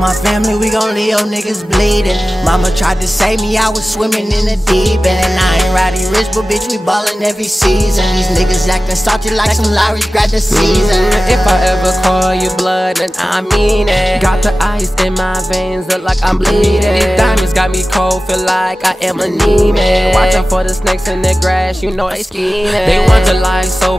my family, we gon' leave your niggas bleeding. Mama tried to save me, I was swimming in the deep end. And I ain't riding rich, but bitch, we ballin' every season. These niggas acting salty like some Lawry's grad the season. If I ever call you blood, then I mean it. Got the ice in my veins, look like I'm bleeding. These diamonds got me cold, feel like I am anemic. Watch out for the snakes in the grass, you know they scheming. They want the life so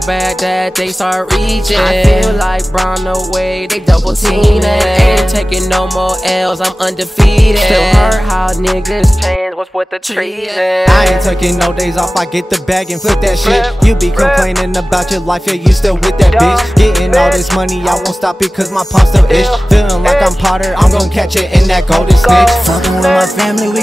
bad that they start reaching. I feel like Brown away, they double teaming. Ain't taking no more L's, I'm undefeated. Still hurt how niggas change, what's with the treason? I ain't taking no days off, I get the bag and flip that shit. You be complaining about your life, yeah, you still with that bitch. Getting all this money, I won't stop because my palm still itch. Feeling like I'm Potter, I'm gon' catch it in that golden snitch. Fucking with my family, we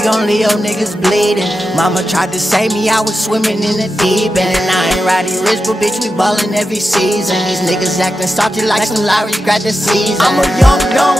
gon' leave your niggas bleeding. Mama tried to save me, I was swimming in the deep end. And I ain't riding rich, but bitch, we ballin' every season. These niggas acting salty like some Lawry's grad the season. I'm a young, dumb, wild nigga,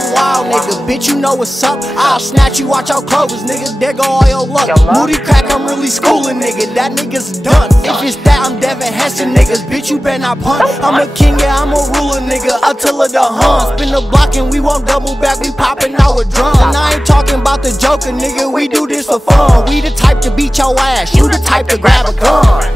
bitch, you know what's up. I'll snatch you out your clothes, nigga, there go all your luck. Moody crack, I'm really schooling, nigga, that nigga's done. If it's that, I'm Devin Hester, niggas, bitch, you better not punt. I'm a king, yeah, I'm a ruler, nigga, Attila the Hun. Spin the block and we won't double back, we popping out with drums. And I ain't talking about the joker, nigga, we do this for fun. We the type to beat your ass, you the type to grab a gun.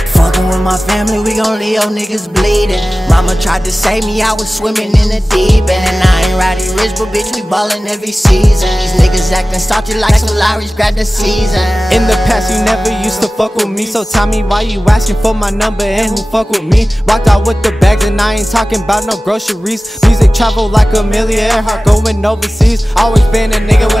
With my family, we gon' leave your niggas bleeding. Mama tried to save me, I was swimming in the deep end. And I ain't riding rich, but bitch, we ballin' every season. These niggas acting salty like some Lawry's grad the season. In the past, you never used to fuck with me. So tell me why you asking for my number and who fuck with me. Walked out with the bags and I ain't talking about no groceries. Music travel like a millionaire, heart going overseas. Always been a nigga with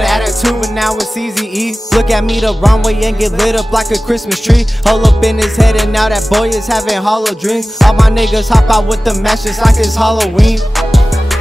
attitude, now it's Eazy E. Look at me the wrong way and get lit up like a Christmas tree. Hold up in his head and now that boy is having hollow dreams. All my niggas hop out with the match like it's Halloween.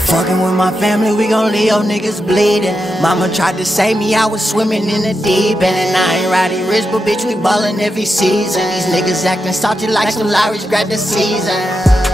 Fucking with my family, we gon' leave your niggas bleeding. Mama tried to save me, I was swimming in the deep end. And I ain't riding rich, but bitch, we ballin' every season. These niggas acting salty like some Lawry's grad the season.